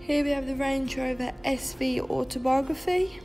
Here we have the Range Rover SV Autobiography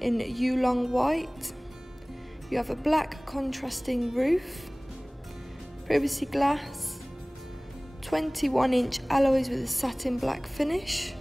in Yulong White. You have a black contrasting roof, privacy glass, 21 inch alloys with a satin black finish,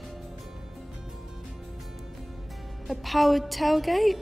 a powered tailgate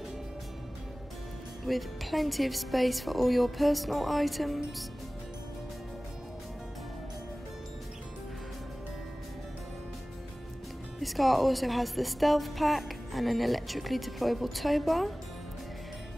with plenty of space for all your personal items. This car also has the stealth pack and an electrically deployable tow bar.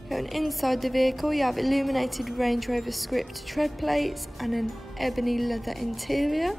Going inside the vehicle you have illuminated Range Rover script tread plates and an ebony leather interior.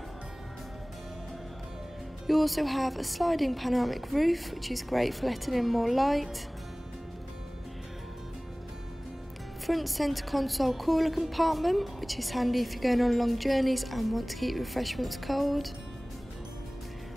You also have a sliding panoramic roof which is great for letting in more light. Front centre console cooler compartment which is handy if you're going on long journeys and want to keep refreshments cold.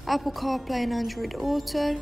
Apple CarPlay and Android Auto,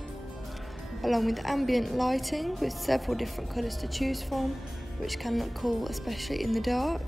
along with ambient lighting with several different colours to choose from, which can look cool especially in the dark.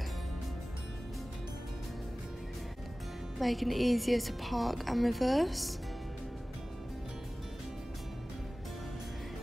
Making it easier to park and reverse.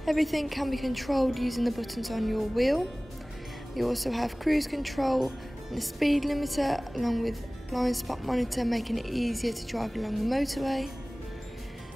Everything can be controlled using the buttons on your wheel. You also have cruise control and a speed limiter along with blind spot monitor making it easier to drive along the motorway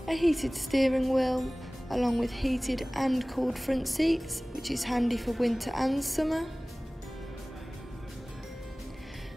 a heated steering wheel, along with heated and cooled front seats, which is handy for winter and summer.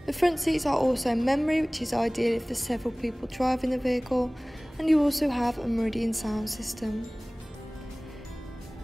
The front seats are also memory, which is ideal if there's several people driving the vehicle, and you also have a Meridian sound system.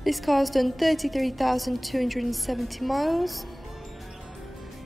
This car has done 33,270 miles.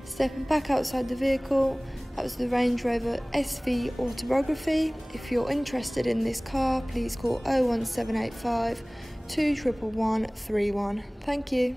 Stepping back outside the vehicle, that was the Range Rover SV Autobiography. If you're interested in this car, please call 01785 21131. Thank you.